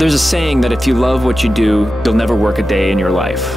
There's a saying that if you love what you do, you'll never work a day in your life.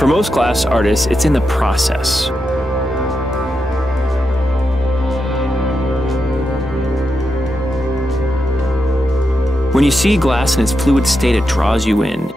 For most glass artists, it's in the process. When you see glass in its fluid state, it draws you in,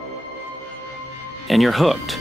and you're hooked.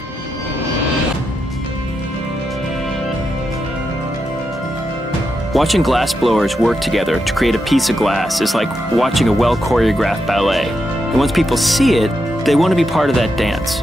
Watching glass blowers work together to create a piece of glass is like watching a well choreographed ballet. And once people see it, they want to be part of that dance.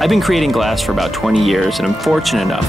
I've been creating glass for about 20 years, and I'm fortunate enough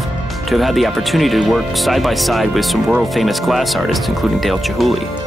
to have had the opportunity to work side by side with some world famous glass artists, including Dale Chihuly.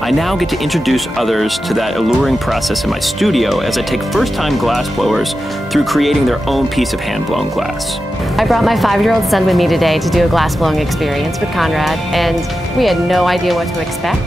I now get to introduce others to that alluring process in my studio as I take first time glass blowers through creating their own piece of hand blown glass. I brought my five year old son with me today to do a glass blowing experience with Conrad, and we had no idea what to expect.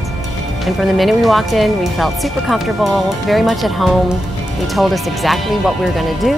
And from the minute we walked in, we felt super comfortable, very much at home. He told us exactly what we were going to do,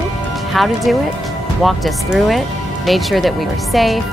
how to do it, walked us through it, made sure that we were safe,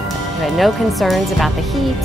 had no concerns about the heat.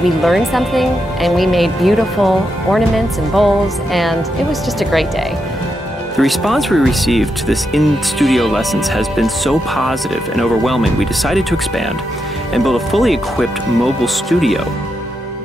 We learned something and we made beautiful ornaments and bowls and it was just a great day. The response we received to this in-studio lessons has been so positive and overwhelming we decided to expand and build a fully equipped mobile studio.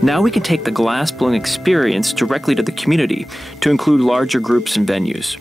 Now we can take the glass blowing experience directly to the community to include larger groups and venues.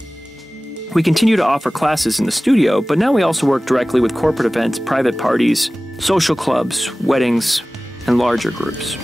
We continue to offer classes in the studio, but now we also work directly with corporate events, private parties, social clubs, weddings, and larger groups.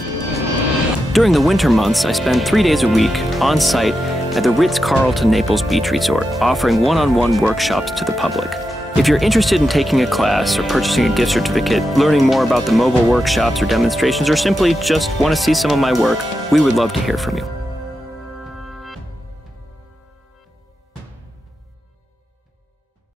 During the winter months, I spend three days a week on site at the Ritz Carlton Naples Beach Resort, offering one on one workshops to the public. If you're interested in taking a class or purchasing a gift certificate, learning more about the mobile workshops or demonstrations, or simply just want to see some of my work, we would love to hear from you.